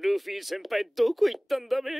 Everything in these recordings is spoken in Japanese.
ルフィ先輩どこ行ったんだべ。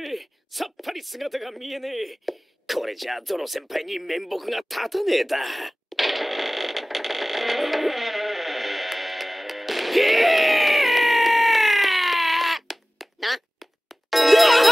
さっぱり姿が見えねえ。これじゃあゾロ先輩に面目が立たねえだ。えな？っ